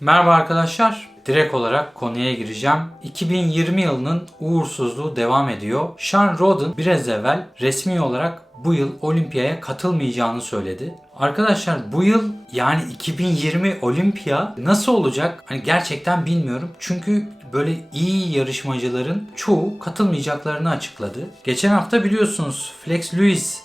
Merhaba arkadaşlar. Direkt olarak konuya gireceğim. 2020 yılının uğursuzluğu devam ediyor. Sean Roden biraz evvel resmi olarak bu yıl olimpiyaya katılmayacağını söyledi. Arkadaşlar bu yıl yani 2020 olimpiya nasıl olacak? Hani gerçekten bilmiyorum. Çünkü böyle iyi yarışmacıların çoğu katılmayacaklarını açıkladı. Geçen hafta biliyorsunuz Flex Lewis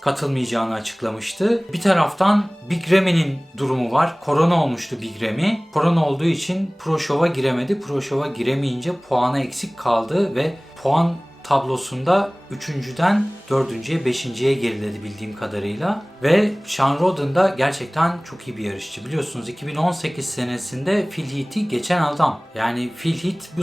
katılmayacağını açıklamıştı. Bir taraftan Big Remy'nin durumu var. Korona olmuştu Big Remy. Korona olduğu için Pro Show'a giremedi. Pro Show'a giremeyince puanı eksik kaldı ve puan tablosunda 3.den 4.ye 5.ye geriledi bildiğim kadarıyla. Ve Sean Roden da gerçekten çok iyi bir yarışçı. Biliyorsunuz 2018 senesinde Phil Heath'i geçen adam. Yani Phil Heath bu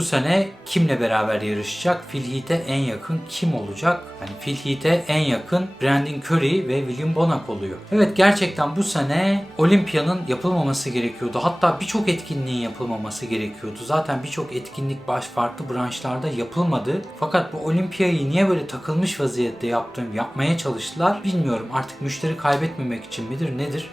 sene kimle beraber yarışacak? Phil Heath'e en yakın kim olacak? Yani Phil Heath'e en yakın Brandon Curry ve William Bonac oluyor. Evet gerçekten bu sene Olimpiya'nın yapılmaması gerekiyordu. Hatta birçok etkinliğin yapılmaması gerekiyordu. Zaten birçok etkinlik baş farklı branşlarda yapılmadı. Fakat bu Olimpiyayı niye böyle takılmış vaziyette yaptığım yapmaya çalıştılar bilmiyorum. Artık müşteri kaybetmemek için midir nedir?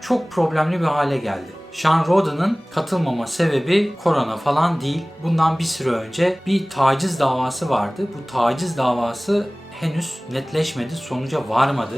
Çok problemli bir hale geldi. Sean Roden'ın katılmama sebebi korona falan değil. Bundan bir süre önce bir taciz davası vardı. Bu taciz davası henüz netleşmedi, sonuca varmadı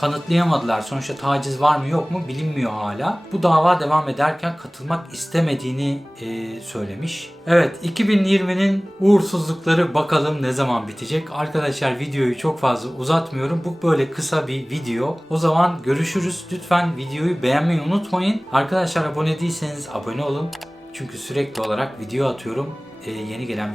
kanıtlayamadılar. Sonuçta taciz var mı yok mu bilinmiyor hala. Bu dava devam ederken katılmak istemediğini e, söylemiş. Evet 2020'nin uğursuzlukları bakalım ne zaman bitecek. Arkadaşlar videoyu çok fazla uzatmıyorum. Bu böyle kısa bir video. O zaman görüşürüz. Lütfen videoyu beğenmeyi unutmayın. Arkadaşlar abone değilseniz abone olun. Çünkü sürekli olarak video atıyorum. E, yeni gelen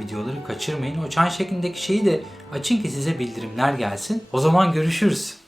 videoları kaçırmayın. O çan şeklindeki şeyi de açın ki size bildirimler gelsin. O zaman görüşürüz.